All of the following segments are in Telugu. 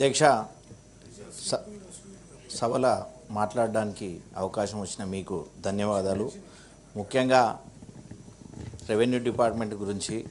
అధ్యక్ష స- సభల మాట్లాడడానికి అవకాశం వచ్చిన మీకు ధన్యవాదాలు. ముఖ్యంగా రెవెన్యూ డిపార్ట్మెంట్ గురించి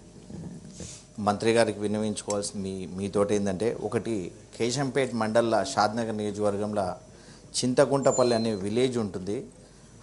మంత్రి గారికి విన్నవించుకోవాల్సింది మీ మీతోటి ఏంటంటే ఒకటి కేశంపేట్ మండల షాద్నగర్ నియోజకవర్గంలో చింతకుంటపల్లి అనే విలేజ్ ఉంటుంది.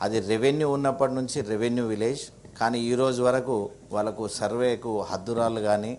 అది రెవెన్యూ ఉన్నప్పటి నుంచి రెవెన్యూ విలేజ్. కానీ ఈ రోజు వరకు వాళ్ళకు సర్వేకు హద్దురాలు కానీ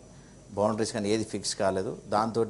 బౌండరీస్ కానీ ఏది ఫిక్స్ కాలేదు. దాంతో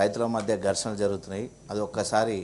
రైతుల మధ్య ఘర్షణలు జరుగుతున్నాయి. అది ఒక్కసారి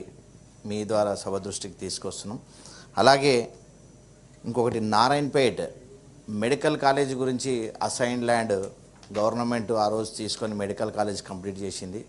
మీ ద్వారా సభ దృష్టికి తీసుకొస్తున్నాం. అలాగే ఇంకొకటి నారాయణపేట్ మెడికల్ కాలేజ్ గురించి అసైన్ ల్యాండ్ గవర్నమెంట్ ఆ రోజు తీసుకొని మెడికల్ కాలేజ్ కంప్లీట్ చేసింది.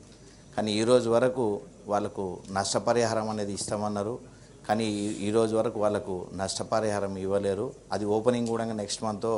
కానీ ఈరోజు వరకు వాళ్ళకు నష్టపరిహారం అనేది ఇస్తామన్నారు. కానీ ఈరోజు వరకు వాళ్ళకు నష్టపరిహారం ఇవ్వలేరు. అది ఓపెనింగ్ కూడా నెక్స్ట్ మంత్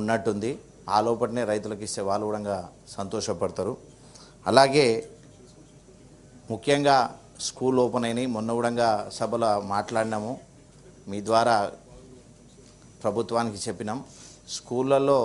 ఉన్నట్టుంది. ఆ లోపలనే రైతులకు ఇస్తే వాళ్ళు కూడా సంతోషపడతారు. అలాగే ముఖ్యంగా స్కూల్ ఓపెన్ అయినాయి. మొన్న కూడా సభలో మాట్లాడినాము. మీ ద్వారా ప్రభుత్వానికి చెప్పినాం. స్కూళ్ళల్లో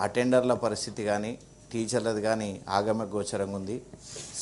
అటెండర్ల పరిస్థితి కానీ టీచర్లది కానీ ఆగమ గోచరంగా ఉంది.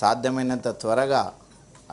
సాధ్యమైనంత త్వరగా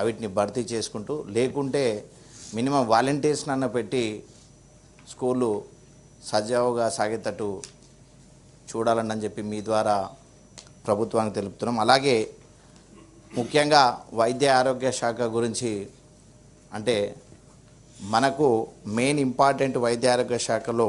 వీటిని భర్తీ చేసుకుంటూ లేకుంటే మినిమం వాలంటీర్స్ నన్న పెట్టి స్కూళ్ళు సజావుగా సాగేటట్టు చూడాలని అని చెప్పి మీ ద్వారా ప్రభుత్వానికి తెలుపుతున్నాం. అలాగే ముఖ్యంగా వైద్య ఆరోగ్య శాఖ గురించి అంటే మనకు మెయిన్ ఇంపార్టెంట్ వైద్య ఆరోగ్య శాఖలో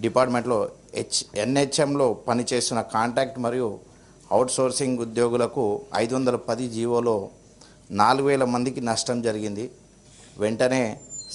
డిపార్ట్మెంట్లో హెచ్ ఎన్హెచ్ఎంలో పనిచేస్తున్న కాంట్రాక్ట్ మరియు అవుట్సోర్సింగ్ ఉద్యోగులకు ఐదు వందల పది జీవోలో నాలుగు వేల మందికి నష్టం జరిగింది. వెంటనే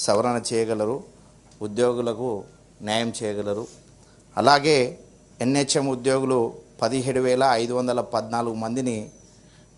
సవరణ చేయగలరు ఉద్యోగులకు న్యాయం చేయగలరు. అలాగే ఎన్హెచ్ఎం ఉద్యోగులు పదిహేడు వేల ఐదు వందల పద్నాలుగు మందిని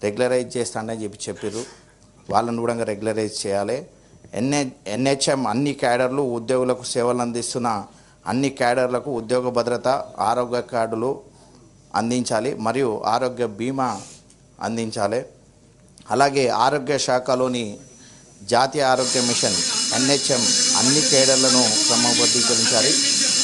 రెగ్యులరైజ్ చేస్తానని చెప్పి చెప్పారు వాళ్ళని కూడా రెగ్యులరైజ్ చేయాలి. ఎన్హె ఎన్హెచ్ఎం అన్ని క్యాడర్లు ఉద్యోగులకు సేవలు అందిస్తున్న అన్ని క్యాడర్లకు ఉద్యోగ భద్రత ఆరోగ్య కార్డులు అందించాలి మరియు ఆరోగ్య బీమా అందించాలి. అలాగే ఆరోగ్య శాఖలోని జాతీయ ఆరోగ్య మిషన్ ఎన్హెచ్ఎం అన్ని కేడర్లను క్రమబద్ధీకరించాలి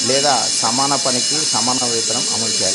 లేదా సమాన పనికి సమాన వేతనం అమలు చేయాలి.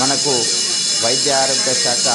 మనకు వైద్య ఆరోగ్య శాఖ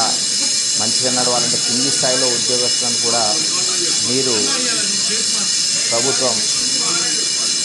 మంచిగా నడవాలంటే కింది స్థాయిలో ఉద్యోగస్తులను కూడా మీరు ప్రభుత్వం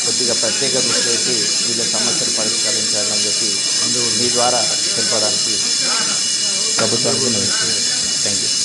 కొద్దిగా ప్రత్యేక దృష్టి పెట్టి వీళ్ళ సమస్యలు పరిష్కరించాలని చెప్పి మీ ద్వారా తెలపడానికి ప్రభుత్వానికి యూ